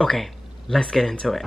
Okay, let's get into it.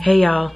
Hey y'all.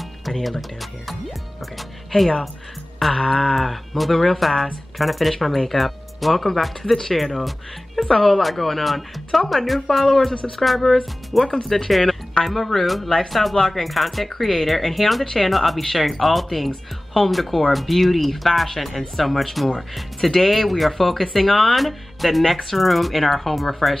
I need to look down here. Yeah, okay. Hey y'all. Ah, uh, moving real fast, trying to finish my makeup. Welcome back to the channel. There's a whole lot going on. To all my new followers and subscribers, welcome to the channel. I'm Maru, lifestyle blogger and content creator, and here on the channel, I'll be sharing all things home decor, beauty, fashion, and so much more. Today, we are focusing on the next room in our home refresh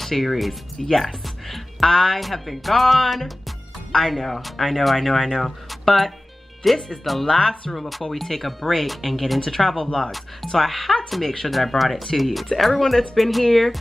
series. Yes, I have been gone I know, I know, I know, I know. But this is the last room before we take a break and get into travel vlogs. So I had to make sure that I brought it to you. To everyone that's been here,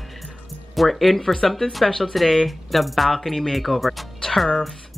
we're in for something special today, the balcony makeover. Turf,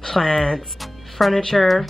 plants, furniture,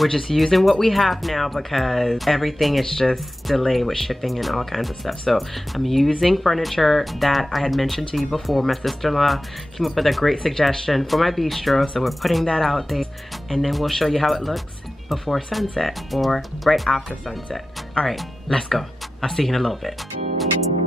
we're just using what we have now because everything is just delayed with shipping and all kinds of stuff. So I'm using furniture that I had mentioned to you before. My sister-in-law came up with a great suggestion for my bistro. So we're putting that out there and then we'll show you how it looks before sunset or right after sunset. All right, let's go. I'll see you in a little bit.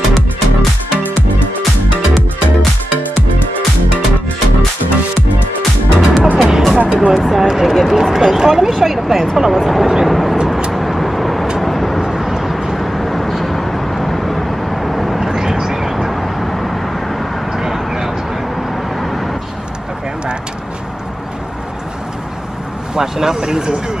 Watching out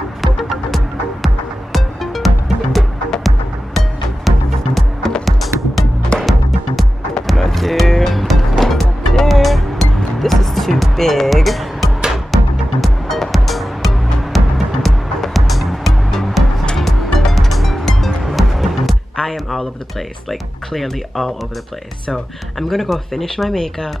place, like clearly all over the place. So I'm gonna go finish my makeup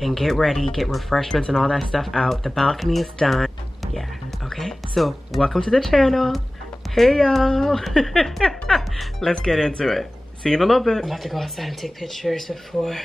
and get ready, get refreshments and all that stuff out. The balcony is done. Yeah, okay. So welcome to the channel. Hey y'all. Let's get into it. See you in a little bit. I'm about to go outside and take pictures before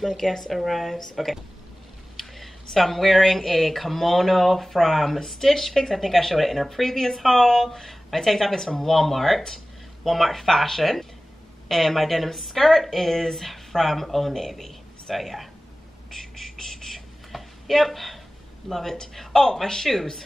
my guest arrives. Okay. So I'm wearing a kimono from Stitch Fix. I think I showed it in a previous haul. My tank top is from Walmart. Walmart Fashion. And my denim skirt is from Old Navy. So yeah. Yep, love it. Oh, my shoes.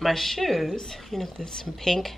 My shoes, you know, there's some pink,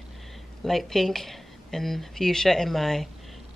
light pink and fuchsia in my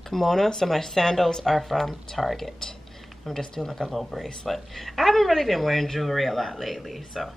kimono. So my sandals are from Target. I'm just doing like a little bracelet. I haven't really been wearing jewelry a lot lately, so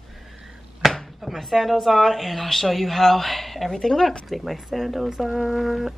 put my sandals on and I'll show you how everything looks. Take my sandals on.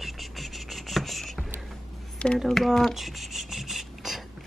Sandals on.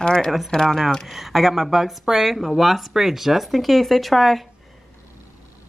All right, let's head on out. I got my bug spray, my wasp spray, just in case they try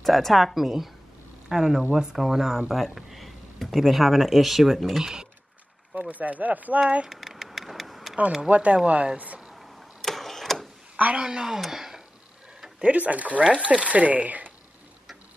to attack me. I don't know what's going on, but they've been having an issue with me. What was that? Is that a fly? I don't know what that was. I don't know. They're just aggressive today.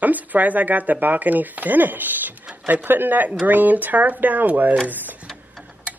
I'm surprised I got the balcony finished. Like putting that green turf down was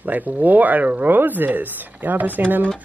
like War of the Roses. Y'all ever seen them?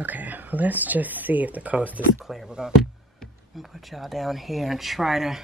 Okay, let's just see if the coast is clear. We're gonna put y'all down here and try to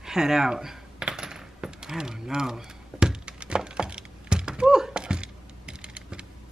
head out. I don't know. Whew.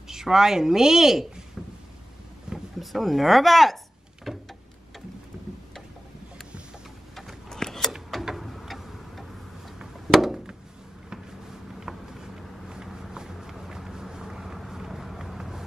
Trying me. I'm so nervous.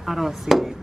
I don't see anything.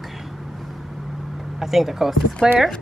Okay. I think the coast is clear.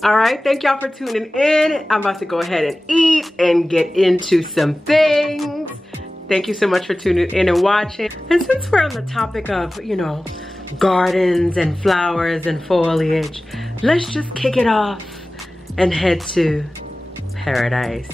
All right, thank y'all for tuning in. I'm about to go ahead and eat and get into some things. Thank you so much for tuning in and watching. And since we're on the topic of, you know, gardens and flowers and foliage, let's just kick it off and head to paradise.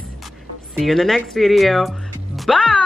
See you in the next video. Bye!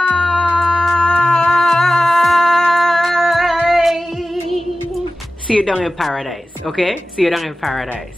See you down in paradise, okay? See you down in paradise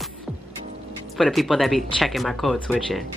for the people that be checking my code switching.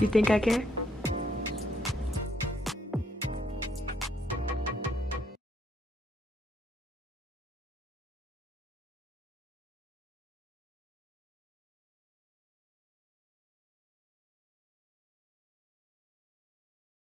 You think I care?